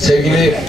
sevgili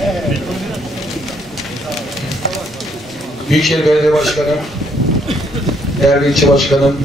Büyükşehir Belediye Başkanım, değerli ilçe başkanım,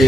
e,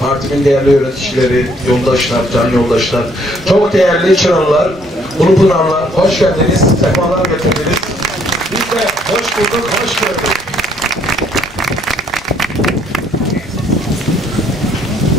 partimin değerli yöneticileri, yoldaşlar, can yoldaşlar, çok değerli çıralılar, Ulupınarlar, hoş geldiniz, sefalar getirdiniz. Biz de hoş bulduk, hoş gördük.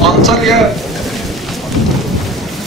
Antalya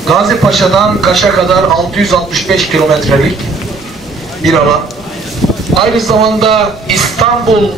Gazi Paşa'dan Kaş'a kadar 665 kilometrelik bir alan. Aynı zamanda İstanbul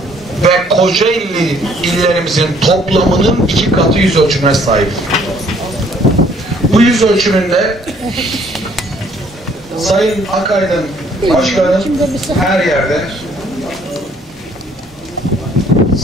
ve Kocaeli illerimizin toplamının iki katı yüz ölçümüne sahip. Bu yüz ölçümünde Sayın Akaydın Başkanım her yerde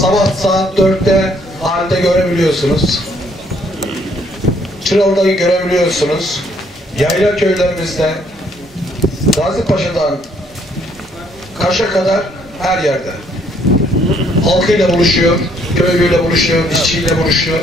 sabah saat 4'te halde görebiliyorsunuz. Çıralı'dayı görebiliyorsunuz. Yayla köylerimizde Gazipaşa'dan Kaş'a kadar her yerde. Halkıyla buluşuyor, köylüyle buluşuyor, işçiyle buluşuyor,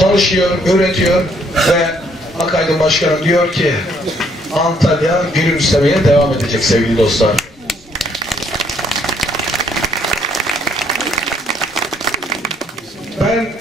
çalışıyor, üretiyor ve Akaydın Başkanım diyor ki Antalya gülümsemeye devam edecek sevgili dostlar. Ben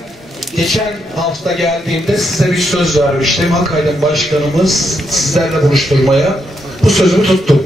geçen hafta geldiğimde size bir söz vermiştim. Akaydın Başkanımız sizlerle buluşturmaya. Bu sözümü tuttum.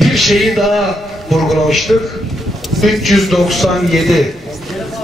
Bir şeyi daha vurgulamıştık. 397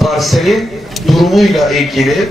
parselin durumuyla ilgili.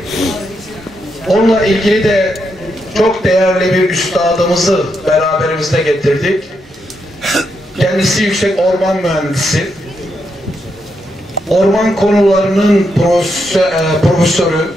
Onunla ilgili de çok değerli bir üstadımızı beraberimizde getirdik. Kendisi yüksek orman mühendisi. Orman konularının profesörü.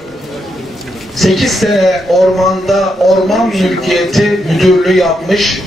8 sene ormanda orman mülkiyeti müdürlüğü yapmış.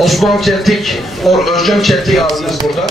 Osman Çeltik, Or Özcan Çeltik yazdınız burada.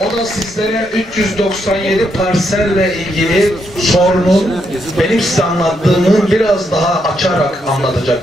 O da sizlere 397 parselle ilgili sorunun benim size anlattığımı biraz daha açarak anlatacak.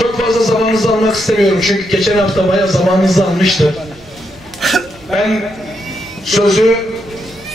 Çok fazla zamanınızı almak istemiyorum çünkü geçen hafta bayağı zamanınızı almıştı. Ben sözü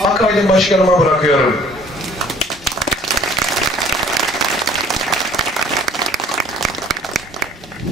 Akaydın Başkanıma bırakıyorum.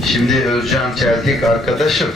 Şimdi Özcan Çeltik arkadaşım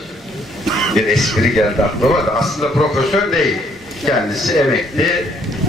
bir espri geldi aklıma da aslında profesör değil. Kendisi emekli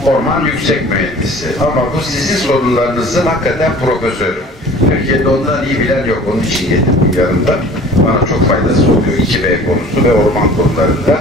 orman yüksek mühendisi. Ama bu sizin sorunlarınızın hakikaten profesörü. Türkiye'de ondan iyi bilen yok. Onun için getirdim yanımda. Bana çok faydası oluyor 2B konusu ve orman konularında.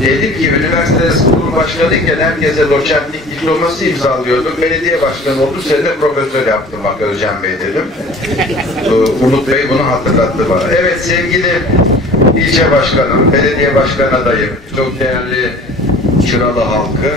Dedim ki üniversite kurul başkanıyken herkese doçentlik diploması imzalıyorduk. Belediye başkanı oldu. Seni de profesör yaptım bak Özcan Bey dedim. Umut Bey bunu hatırlattı bana. Evet sevgili ilçe başkanım, belediye başkan adayım, çok değerli Çıralı halkı,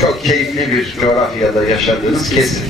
çok keyifli bir coğrafyada yaşadığınız kesin.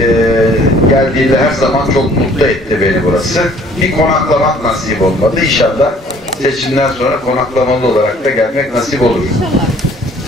Ee, geldiğinde her zaman çok mutlu etti beni burası. Bir konaklamak nasip olmadı. İnşallah seçimden sonra konaklamalı olarak da gelmek nasip olur.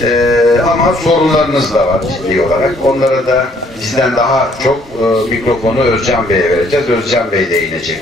Ee, ama sorunlarınız da var ciddi olarak. Onlara da bizden daha çok e, mikrofonu Özcan Bey'e vereceğiz. Özcan Bey de inecek.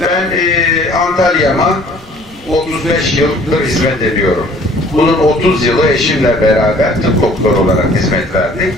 Ben e, Antalya'ma 35 yıldır hizmet ediyorum. Bunun 30 yılı eşimle beraber tıp doktoru olarak hizmet verdik.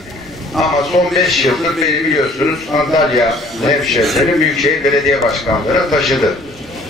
Ama son 5 yıldır beni biliyorsunuz Antalya hemşehrileri Büyükşehir Belediye Başkanlığı'na taşıdı.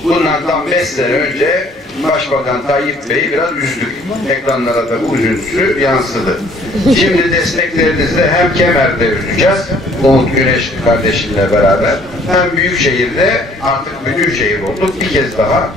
Bundan tam 5 sene önce Başbakan Tayyip Bey'i biraz üzdük. Ekranlara da bu üzüntüsü yansıdı. Şimdi desteklerinizle hem Kemer'de üzeceğiz, Umut Güneş kardeşimle beraber, hem Büyükşehir'de artık bütün şehir olduk. Bir kez daha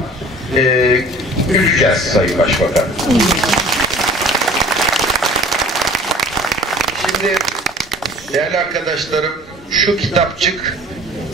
e, üzeceğiz Sayın Başbakan. Şimdi değerli arkadaşlarım şu kitapçık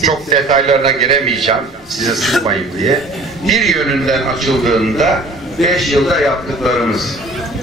çok detaylarına giremeyeceğim size sıkmayın diye. Bir yönünden açıldığında 5 yılda yaptıklarımız,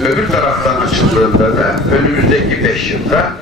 öbür taraftan açıldığında da önümüzdeki 5 yılda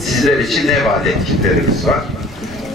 sizler için ne vaat ettiklerimiz var.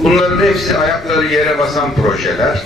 Bunların hepsi ayakları yere basan projeler.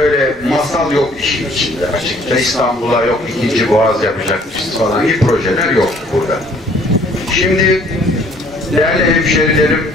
Öyle masal yok işin içinde açıkça. İstanbul'a yok ikinci boğaz yapacakmışız falan iyi projeler yok burada. Şimdi değerli hemşerilerim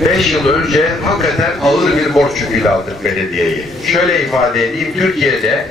5 yıl önce hakikaten ağır bir borç yüküyle aldık belediyeyi. Şöyle ifade edeyim, Türkiye'de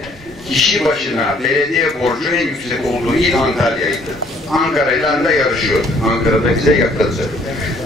kişi başına belediye borcu en yüksek olduğu il Antalya'ydı. Ankara ile de yarışıyordu. Ankara'da bize yakındı.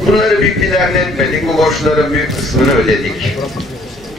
Bunları bir etmedik. Bu borçların büyük kısmını ödedik.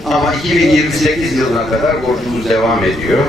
Ama 2028 yılına kadar borcumuz devam ediyor.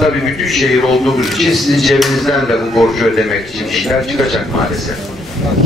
Tabii bütün şehir olduğumuz için sizin cebinizden de bu borcu ödemek için işler çıkacak maalesef.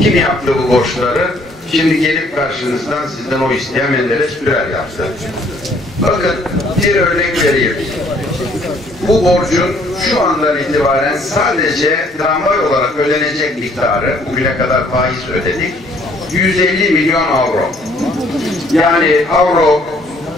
Kim yaptı bu borçları? Şimdi gelip karşınızdan sizden o isteyen Menderes Sürer yaptı. Bakın bir örnek vereyim. Bu borcun şu andan itibaren sadece tramvay olarak ödenecek miktarı, bugüne kadar faiz ödedik, 150 milyon avro. Yani avro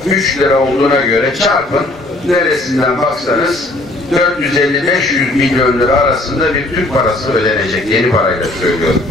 3 lira olduğuna göre çarpın, neresinden baksanız 450-500 milyon lira arasında bir Türk parası ödenecek, yeni parayla söylüyorum.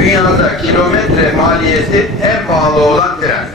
Dünyada kilometre maliyeti en pahalı olan tren.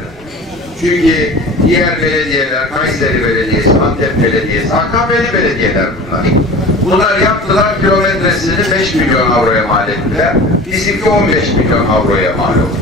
Çünkü diğer belediyeler, Kayseri Belediyesi, Antep Belediyesi, AKP'li belediyeler bunlar. Bunlar yaptılar kilometresini 5 milyon avroya mal ettiler. Bizimki 15 milyon avroya mal oldu.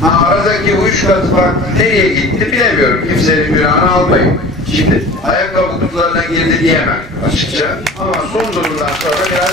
Ha, aradaki bu üç katı fark nereye gitti bilemiyorum. Kimsenin günahını almayın. Şimdi ayakkabı kutularına girdi diyemem açıkça. Ama son durumdan sonra biraz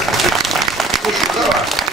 kuşku var.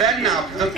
Ben ne yaptım?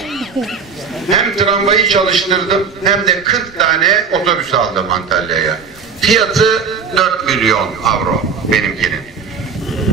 Hem tramvayı çalıştırdım hem de 40 tane otobüs aldım Antalya'ya. Fiyatı 4 milyon avro benimkinin.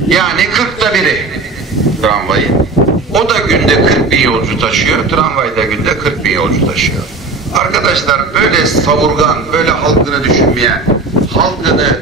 Yani 40'ta biri tramvayın. O da günde 40 bin yolcu taşıyor, tramvay da günde 40 bin yolcu taşıyor. Arkadaşlar böyle savurgan, böyle halkını düşünmeyen, halkını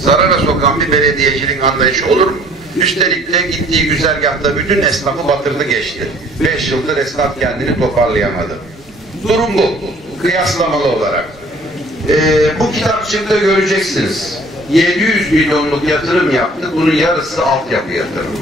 zarara sokan bir belediyecilik anlayışı olur mu? Üstelik de gittiği güzergahta bütün esnafı batırdı geçti. Beş yıldır esnaf kendini toparlayamadı. Durum bu. Kıyaslamalı olarak. Ee, bu kitapçıkta göreceksiniz. 700 milyonluk yatırım yaptık. Bunun yarısı altyapı yatırımı.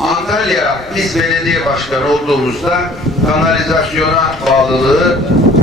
Antalya biz belediye başkanı olduğumuzda kanalizasyona bağlılığı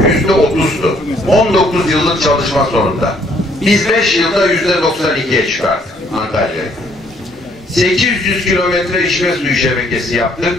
yüzde otuzdu. 19 yıllık çalışma sonunda. Biz 5 yılda yüzde 92'ye çıkarttık Antalya'yı. 800 kilometre içme suyu şebekesi yaptık.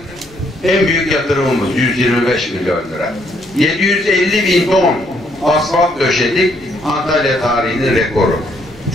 En büyük yatırımımız 125 milyon lira. 750 bin ton asfalt döşedik. Antalya tarihinin rekoru.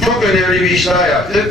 Çok önemli bir iş daha yaptık.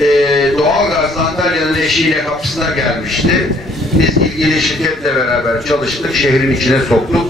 Ee, doğalgaz Antalya'nın eşiğiyle kapısına gelmişti. Biz ilgili şirketle beraber çalıştık. Şehrin içine soktuk.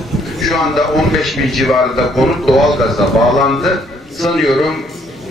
Şu anda 15 bin civarında konut doğalgaza bağlandı. Sanıyorum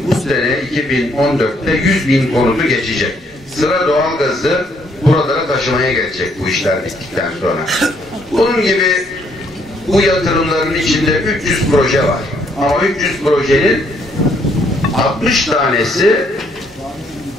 bu sene 2014'te 100 bin konutu geçecek. Sıra doğalgazı buralara taşımaya gelecek bu işler bittikten sonra. Bunun gibi bu yatırımların içinde 300 proje var. Ama 300 projenin 60 tanesi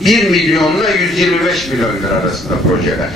1 milyonla 125 milyon lira arasında projeler.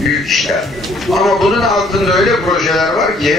Büyük işler. Ama bunun altında öyle projeler var ki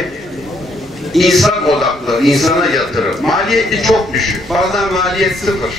insan odaklı, insana yatırım. Maliyeti çok düşük. Bazen maliyet sıfır.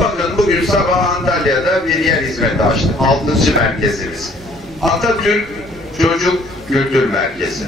Bakın bugün sabah Antalya'da bir yer hizmeti açtık. Altıncı merkezimiz. Atatürk Çocuk Kültür Merkezi.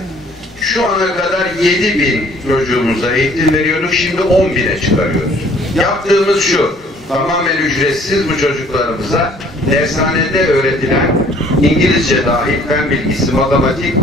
Şu ana kadar 7 bin çocuğumuza eğitim veriyorduk. Şimdi 10 bine çıkarıyoruz. Yaptığımız şu. Tamamen ücretsiz bu çocuklarımıza dershanede öğretilen İngilizce dahil, fen bilgisi, matematik,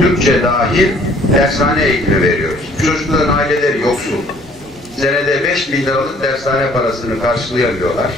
Türkçe dahil dershane eğitimi veriyoruz. Çocukların aileleri yoksul. Senede 5 bin liralık dershane parasını karşılayamıyorlar.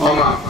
Ama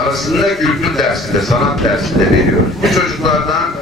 arasında kültür dersinde, sanat dersinde veriyoruz. Bu çocuklardan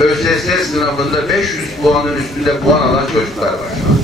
ÖSS sınavında 500 puanın üstünde puan alan çocuklar var şu an.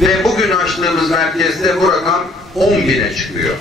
Ve bugün açtığımız merkezde bu rakam 10 bine çıkıyor.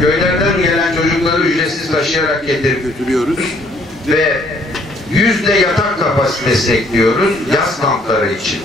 Köylerden gelen çocukları ücretsiz taşıyarak getirip götürüyoruz. Ve yüzde yatak kapasitesi ekliyoruz yaz kampları için.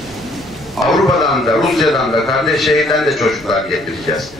Avrupa'dan da, Rusya'dan da, kardeş şehirden de çocuklar getireceğiz.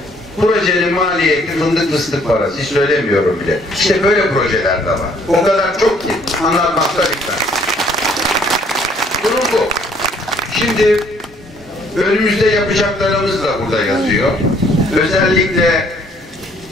Projenin maliyeti fındık fıstık parası, hiç söylemiyorum bile. İşte böyle projeler de var. O kadar çok ki anlatmakta bitmez. Durum bu. Şimdi önümüzde yapacaklarımız da burada yazıyor. Özellikle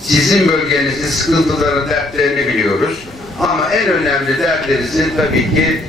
sizin bölgenizin sıkıntıları, dertlerini biliyoruz. Ama en önemli dertlerinizin tabii ki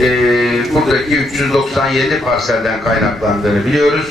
e, buradaki 397 parselden kaynaklandığını biliyoruz.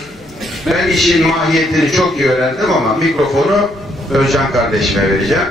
Ben işin mahiyetini çok iyi öğrendim ama mikrofonu Özcan kardeşime vereceğim.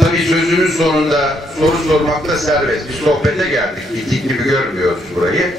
Tabii sözümün sonunda soru sormakta serbest. Bir sohbete geldik. Bitik gibi görmüyoruz burayı.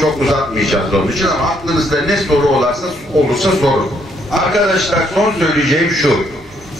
Çok uzatmayacağız onun için ama aklınızda ne soru olursa, olursa sorun. Arkadaşlar son söyleyeceğim şu.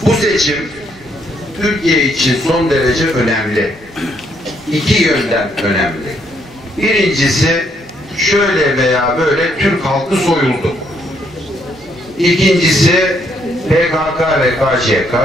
Bu seçim Türkiye için son derece önemli. İki yönden önemli. Birincisi şöyle veya böyle Türk halkı soyuldu. İkincisi PKK ve KCK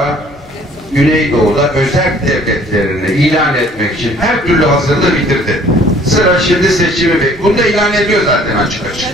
Güneydoğu'da özel devletlerini ilan etmek için her türlü hazırlığı bitirdi. Sıra şimdi seçimi bekliyor. Bunu da ilan ediyor zaten açık açık.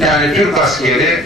Yani Türk askeri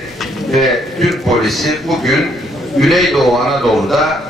ve Türk polisi bugün Güneydoğu Anadolu'da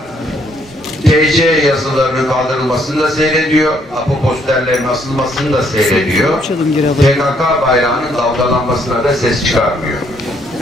TC yazılarının kaldırılmasını da seyrediyor. Apoposterlerin asılmasını da seyrediyor. PKK bayrağının dalgalanmasına da ses çıkarmıyor.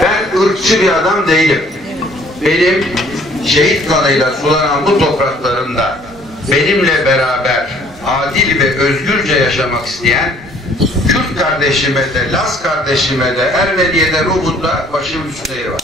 Ben ırkçı bir adam değilim. Benim şehit kanıyla sulanan bu topraklarında benimle beraber adil ve özgürce yaşamak isteyen Kürt kardeşime de, Laz kardeşime de, Ermeniye'de, Rum'unda başım üstüne var.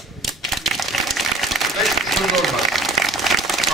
Ben olmaz.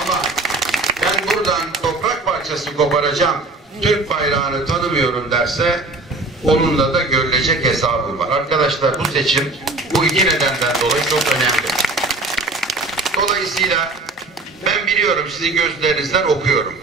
Ama ben buradan toprak parçası koparacağım, Türk bayrağını tanımıyorum derse onunla da görülecek hesabım var. Arkadaşlar bu seçim bu iki nedenden dolayı çok önemli. Dolayısıyla ben biliyorum sizin gözlerinizden okuyorum.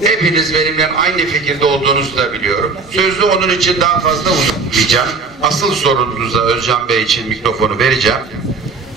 Hepiniz benimle aynı fikirde olduğunuzu da biliyorum. Sözü onun için daha fazla uzatmayacağım. Asıl sorunuza Özcan Bey için mikrofonu vereceğim.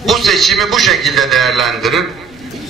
Bu seçimi bu şekilde değerlendirin.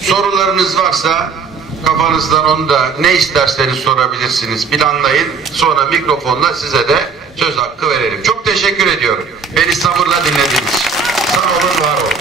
Sorularınız varsa kafanızdan onu da ne isterseniz sorabilirsiniz. Planlayın. Sonra mikrofonla size de söz hakkı verelim. Çok teşekkür ediyorum. Beni sabırla dinlediğiniz için. Sağ olun, var olun.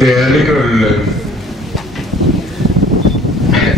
Değerli köylülerim,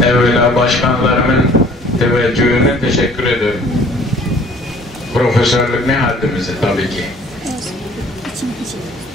evvela başkanlarımın teveccühüne teşekkür ederim. Profesörlük ne haddimize tabii ki.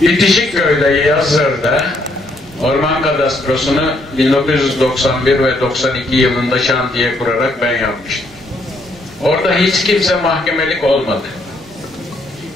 Bitişik köyde Yazır'da orman kadastrosunu 1991 ve 92 yılında şantiye kurarak ben yapmıştım. Orada hiç kimse mahkemelik olmadı.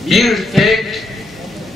Bir tek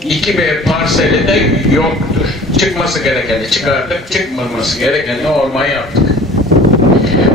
2B parseli de yoktur. Çıkması gerekeni çıkardık, çıkmaması gerekeni orman yaptık.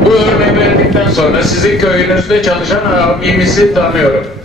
Bu örneği verdikten sonra sizin köyünüzde çalışan abimizi tanıyorum.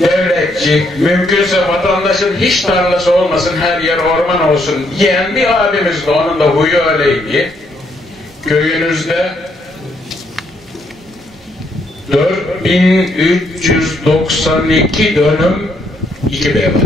Devletçi, mümkünse vatandaşın hiç tarlası olmasın, her yer orman olsun diyen bir abimizdi. Onun da huyu öyleydi. Köyünüzde 4392 dönüm 2B var.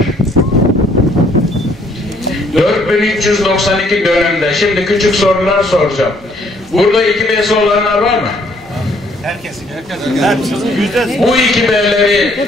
4392 dönemde. Şimdi küçük sorular soracağım. Burada 2B'si olanlar var mı? Bu 2B'leri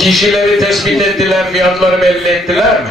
kişileri tespit ettiler, fiyatları belli ettiler mi?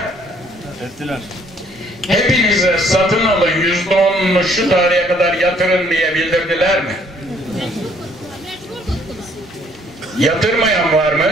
Ettiler. Hepinize satın alın yüzde onunu şu tarihe kadar yatırın diye bildirdiler mi? Yatırmayan var mı?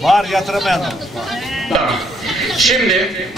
Var yatıramayan. Tamam. Şimdi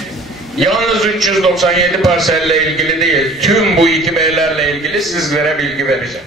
yalnız 397 parselle ilgili değil, tüm bu iki beylerle ilgili sizlere bilgi vereceğim.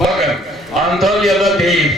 Bakın Antalya'da değil,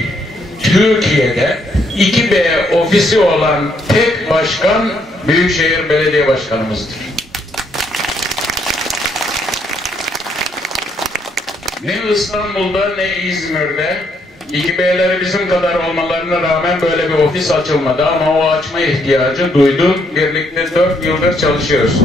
Türkiye'de 2B ofisi olan tek başkan Büyükşehir Belediye Başkanımızdır. Ne İstanbul'da ne İzmir'de 2B'leri bizim kadar olmalarına rağmen böyle bir ofis açılmadı ama o açma ihtiyacı duydum. Birlikte 4 yıldır çalışıyoruz.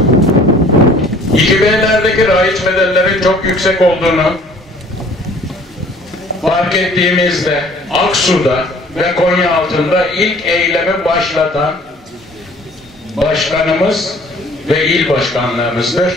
2B'lerdeki raiç bedellerin çok yüksek olduğunu fark ettiğimizde Aksu'da ve Konya altında ilk eylemi başlatan başkanımız ve il başkanlığımızdır.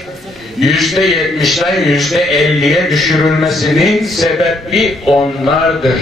Yüzde yetmişten yüzde elliye düşürülmesinin sebebi onlardır.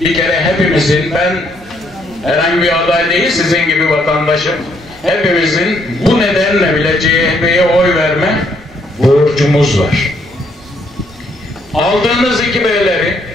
Bir kere hepimizin ben herhangi bir aday değil sizin gibi vatandaşım hepimizin bu nedenle bile CHP'ye oy verme borcumuz var. Aldığınız iki beyleri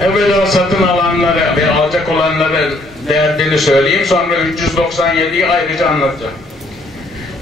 evvela satın alanları ve alacak olanları derdini söyleyeyim sonra 397'yi ayrıca anlatacağım.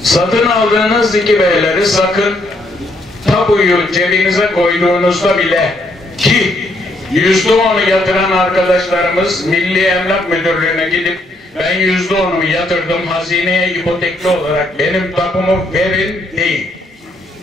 Satın aldığınız iki beyleri sakın tabuyu cebinize koyduğunuzda bile ki yüzde onu yatıran arkadaşlarımız Milli Emlak Müdürlüğü'ne gidip ben yüzde onu yatırdım hazineye ipotekli olarak benim tapumu verin değil.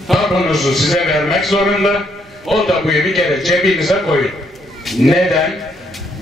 Tapunuzu size vermek zorunda. O tapuyu bir kere cebinize koyun. Neden?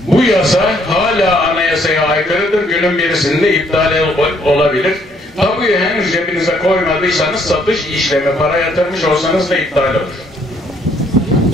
Bu yasa hala anayasaya aykırıdır. Günün birisinde iptal ol- olabilir. Tapuyu henüz cebinize koymadıysanız satış işlemi para yatırmış olsanız da iptal olur.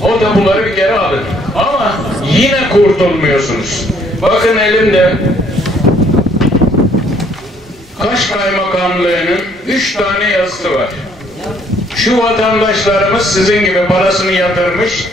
O tapuları bir kere alın. Ama yine kurtulmuyorsunuz. Bakın elimde Kaş Kaymakamlığı'nın üç tane yazısı var. Şu vatandaşlarımız sizin gibi parasını yatırmış,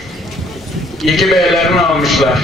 iki beylerini almışlar.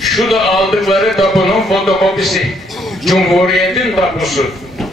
Şu da aldıkları tapunun fotokopisi. Cumhuriyetin tapusu,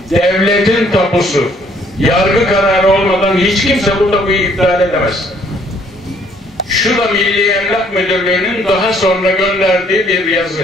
devletin tapusu. Yargı kararı olmadan hiç kimse bu tapuyu iptal edemez. Şu da Milli Emlak Müdürlüğü'nün daha sonra gönderdiği bir yazı.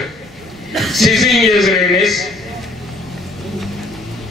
Sizin yazınız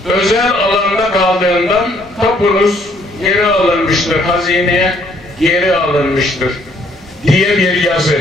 özel alanda kaldığından tapunuz geri alınmıştır, hazineye geri alınmıştır diye bir yazı.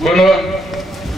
Bunu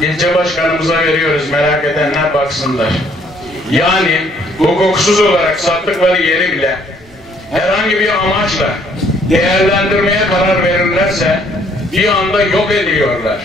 ilçe başkanımıza veriyoruz, merak edenler baksınlar. Yani hukuksuz olarak sattıkları yeri bile herhangi bir amaçla değerlendirmeye karar verirlerse bir anda yok ediyorlar.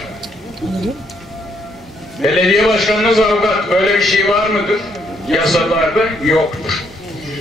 Belediye başkanınız avukat. Böyle bir şey var mıdır? Yasalarda yoktur.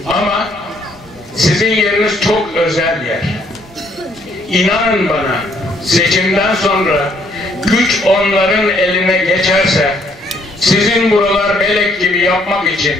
Ama sizin yeriniz çok özel yer. İnanın bana seçimden sonra güç onların eline geçerse sizin buralar melek gibi yapmak için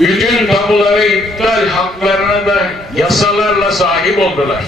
bütün tabuları iptal haklarına da yasalarla sahip oldular.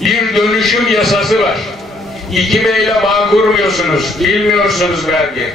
Bir dönüşüm yasası var. İki beyle bağ kurmuyorsunuz, bilmiyorsunuz belki.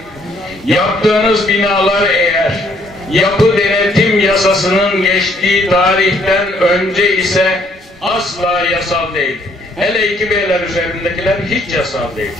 Yaptığınız binalar eğer yapı denetim yasasının geçtiği tarihten önce ise asla yasal değil. Hele iki beyler üzerindekiler hiç yasal değil.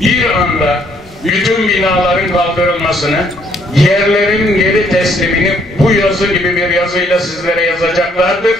Bir anda bütün binaların kaldırılmasını, yerlerin geri teslimini bu yazı gibi bir yazıyla sizlere yazacaklardır.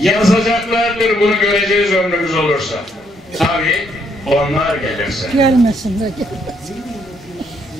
Yazacaklardır bunu göreceğiz ömrümüz olursa. Tabii onlar gelirse. Gelmesin de gelmesin.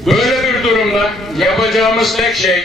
Böyle bir durumda yapacağımız tek şey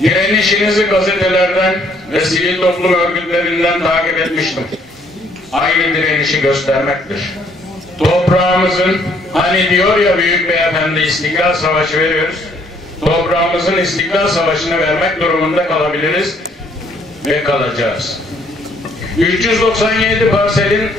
direnişinizi gazetelerden ve sivil toplum örgütlerinden takip etmiştim. Aynı direnişi göstermektir. Toprağımızın hani diyor ya büyük beyefendi istiklal savaşı veriyoruz. Toprağımızın istiklal savaşını vermek durumunda kalabiliriz ve kalacağız. 397 parselin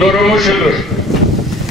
durumu şudur.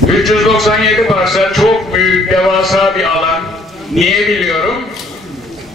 397 parsel çok büyük, devasa bir alan. Niye biliyorum?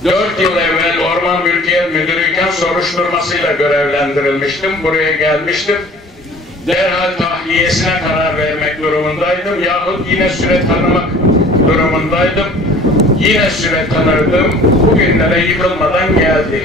4 yıl evvel Orman Mülkiyet Müdürüyken soruşturmasıyla görevlendirilmiştim. Buraya gelmiştim. Derhal tahliyesine karar vermek durumundaydım. Yahut yine süre tanımak durumundaydım. Yine süre tanırdım. Bugünlere yıkılmadan geldi.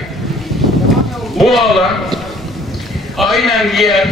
Bu alan aynen diğer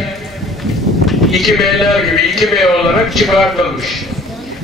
iki beyler gibi iki bey olarak çıkartılmış.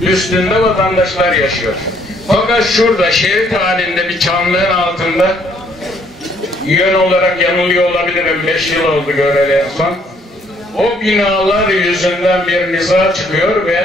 Üstünde vatandaşlar yaşıyor. Fakat şurada şerit halinde bir çamlığın altında yön olarak yanılıyor olabilirim. Beş yıl oldu göreli en son. O binalar yüzünden bir niza çıkıyor ve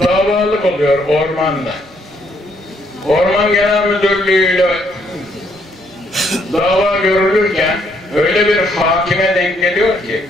davalık oluyor ormanda. Orman Genel Müdürlüğü ile dava görülürken öyle bir hakime denk geliyor ki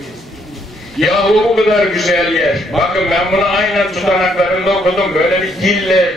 Yahu bu kadar güzel yer. Bakın ben bunu aynen tutanaklarında okudum. Böyle bir dille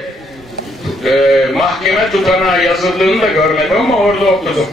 e, mahkeme tutanağı yazıldığını da görmedim ama orada okudum.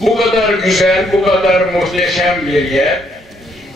Bu kadar güzel, bu kadar muhteşem bir yer,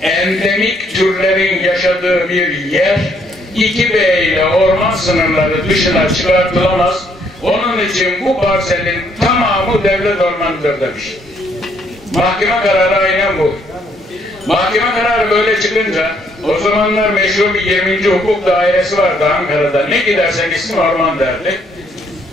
endemik türlerin yaşadığı bir yer, iki B ile orman sınırları dışına çıkartılamaz. Onun için bu parselin tamamı devlet ormanıdır demiş. Mahkeme kararı aynen bu. Mahkeme kararı böyle çıkınca o zamanlar meşhur bir 20. hukuk dairesi vardı Ankara'da. Ne giderse gitsin orman derdi.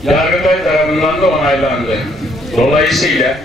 Yargıtay tarafından da onaylandı. Dolayısıyla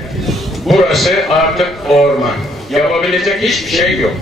burası artık orman. Yapabilecek hiçbir şey yok.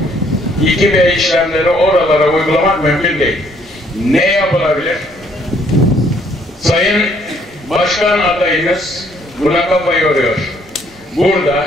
İki B işlemleri oralara uygulamak mümkün değil. Ne yapılabilir? Sayın Başkan adayımız buna kafa yoruyor. Burada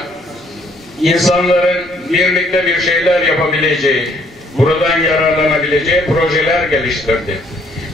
insanların birlikte bir şeyler yapabileceği, buradan yararlanabileceği projeler geliştirdi.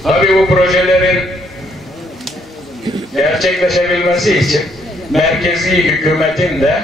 Tabii bu projelerin gerçekleşebilmesi için merkezi hükümetin de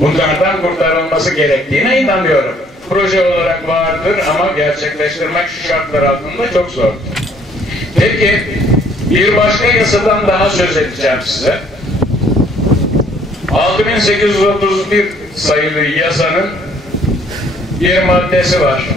bunlardan kurtarılması gerektiğine inanıyorum. proje olarak vardır ama gerçekleştirmek şu şartlar altında çok zor. Peki bir başka yasadan daha söz edeceğim size. 6831 sayılı yasanın bir maddesi var.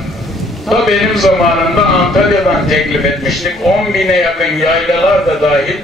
Ta benim zamanımda Antalya'dan teklif etmiştik. 10 bine yakın yaylalar da dahil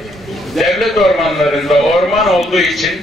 devlet ormanlarında orman olduğu için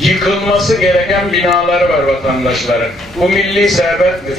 yıkılması gereken binaları var vatandaşların. Bu milli servettir.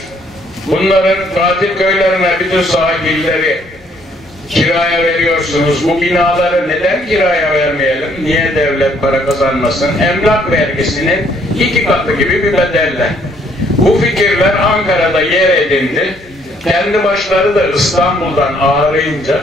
Bunların tatil köylerine bütün sahilleri kiraya veriyorsunuz. Bu binaları neden kiraya vermeyelim? Niye devlet para kazanmasın? Emlak vergisinin iki katı gibi bir bedelle. Bu fikirler Ankara'da yer edindi. Kendi başları da İstanbul'dan ağrıyınca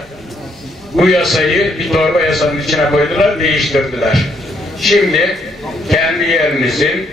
bu yasayı bir torba yasanın içine koydular, değiştirdiler. Şimdi kendi yerinizin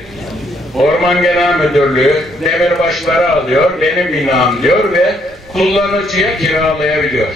Orman Genel Müdürlüğü demirbaşları alıyor, benim binam diyor ve kullanıcıya kiralayabiliyor.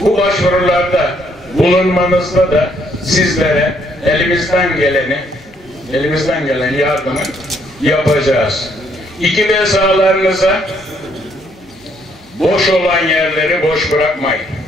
Bu başvurularda bulunmanızda da sizlere elimizden geleni, elimizden gelen yardımı yapacağız. İki sahalarınıza boş olan yerleri boş bırakmayın.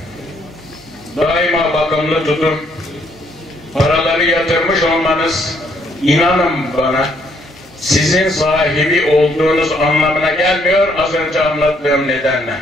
Daima bakımlı tutun. Paraları yatırmış olmanız inanın bana sizin sahibi olduğunuz anlamına gelmiyor az önce anlattığım nedenle.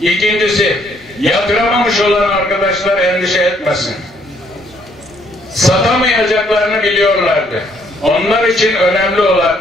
İkincisi yatıramamış olan arkadaşlar endişe etmesin. Satamayacaklarını biliyorlardı. Onlar için önemli olan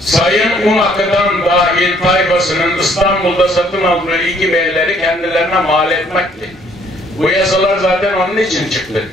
Sayın Umakı'dan dahil tayfasının İstanbul'da satın aldığı iki beyleri kendilerine mal etmekti. Bu yasalar zaten onun için çıktı.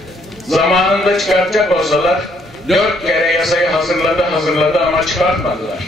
Zamanında çıkartacak olsalar dört kere yasayı hazırladı hazırladı ama çıkartmadılar.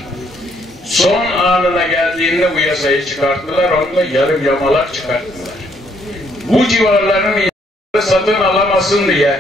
Son anına geldiğinde bu yasayı çıkarttılar, onu da yarım yamalak çıkarttılar. Bu civarların insanları satın alamasın diye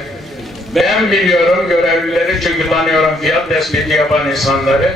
ben biliyorum görevlileri çünkü tanıyorum fiyat tespiti yapan insanları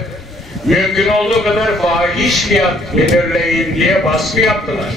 mümkün olduğu kadar fahiş fiyat belirleyin diye baskı yaptılar.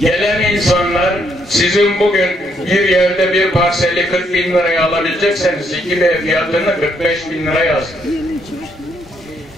Gelen insanlar sizin bugün bir yerde bir parseli 40 bin liraya alabilecekseniz 2B fiyatını 45 bin lira yazın.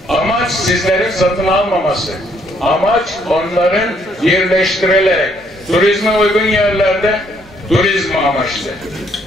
Amaç sizlerin satın almaması. Amaç onların birleştirilerek turizme uygun yerlerde turizm amaçlı.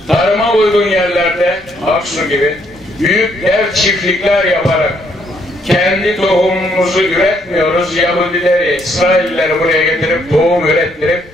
Tarıma uygun yerlerde Aksu gibi büyük dev çiftlikler yaparak kendi tohumumuzu üretmiyoruz. Yahudileri, İsrailleri buraya getirip tohum ürettirip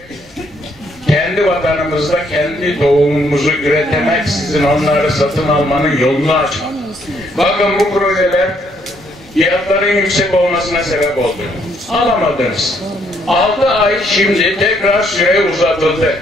kendi vatanımızda kendi tohumumuzu üretemek sizin onları satın almanın yolunu açmak. Bakın bu projeler fiyatların yüksek olmasına sebep oldu. Alamadınız. 6 ay şimdi tekrar süre uzatıldı.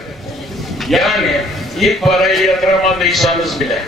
Yani ilk parayı yatıramadıysanız bile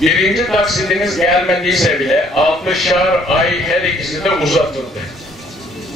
birinci taksidiniz gelmediyse bile 60'ar ay her ikisi de uzatıldı.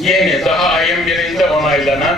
Yeni daha ayın birinde onaylanan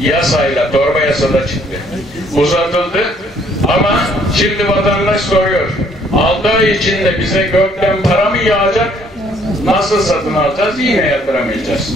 yasayla, torba yasada çıktı. Uzatıldı ama şimdi vatandaş soruyor. 6 ay içinde bize gökten para mı yağacak? Nasıl satın alacağız? Yine yatıramayacağız.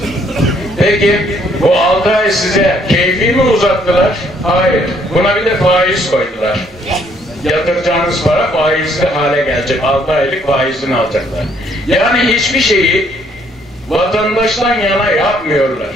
Peki bu 6 ay size keyfi mi uzattılar? Hayır. Buna bir de faiz koydular. Yatıracağınız para faizli hale gelecek. 6 aylık faizini alacaklar. Yani hiçbir şeyi vatandaştan yana yapmıyorlar.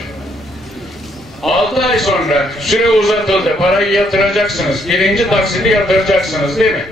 6 ay sonra süre uzatıldı. Parayı yatıracaksınız. Birinci taksidi yatıracaksınız değil mi?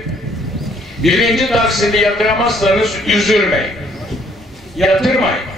Birinci taksidi yatıramazsanız üzülmeyin. Yatırmayın.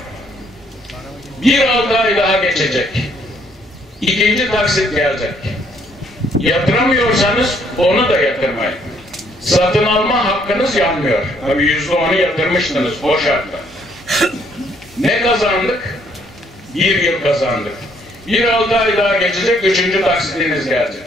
Bir altı ay daha geçecek. İkinci taksit gelecek. Yatıramıyorsanız onu da yatırmayın. Satın alma hakkınız yanmıyor. Tabii yüzde onu yatırmıştınız o şartla. Ne kazandık? Bir yıl kazandık. Bir altı ay daha geçecek, üçüncü taksitiniz gelecek.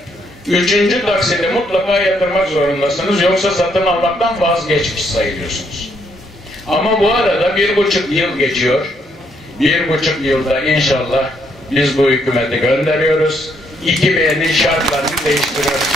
Üçüncü taksiti mutlaka yatırmak zorundasınız. Yoksa satın almaktan vazgeçmiş sayılıyorsunuz. Ama bu arada bir buçuk yıl geçiyor. Bir buçuk yılda inşallah biz bu hükümeti gönderiyoruz. 2000'in şartlarını değiştiriyoruz.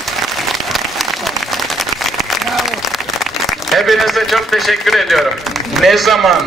Hepinize çok teşekkür ediyorum. Ne zaman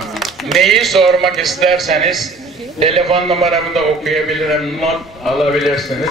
neyi sormak isterseniz telefon numaramı da okuyabilirim, not alabilirsiniz.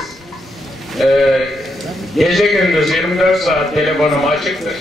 Ee, gece gündüz 24 saat telefonum açıktır.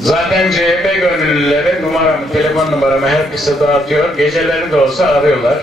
Zaten CHP gönüllüleri numaramı, telefon numaramı herkese dağıtıyor. Geceleri de olsa arıyorlar.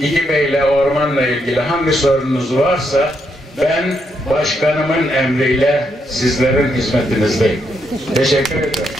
İki Bey'le ormanla ilgili hangi sorununuz varsa ben başkanımın emriyle sizlerin hizmetinizdeyim. Teşekkür ederim.